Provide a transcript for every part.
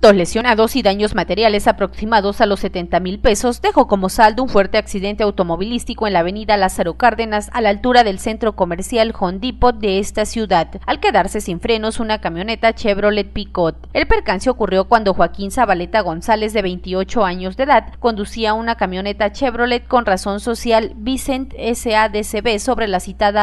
Dos lesionados y daños materiales aproximados a los 70 mil pesos dejó como saldo un fuerte accidente automovilístico en la avenida Lázaro Cárdenas a la altura del centro comercial Home Depot de esta ciudad, al quedarse sin frenos una camioneta Chevrolet Picot. El percance ocurrió cuando Joaquín Zabaleta González, de 28 años de edad, conducía una camioneta Chevrolet con razón social Vicent SADCB sobre la citada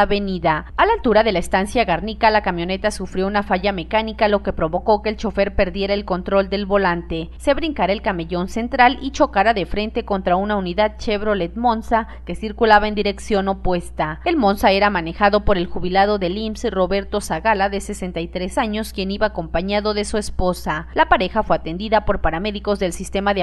avenida. A la altura de la estancia Garnica, la camioneta sufrió una falla mecánica, lo que provocó que el chofer perdiera el del volante, se brincara el camellón central y chocara de frente contra una unidad Chevrolet Monza que circulaba en dirección opuesta. El Monza era manejado por el jubilado del IMSS Roberto Zagala de 63 años, quien iba acompañado de su esposa. La pareja fue atendida por paramédicos del sistema de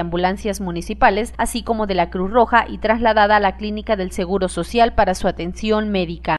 ambulancias municipales, así como de la Cruz Roja y trasladada a la clínica del Seguro Social para su atención médica.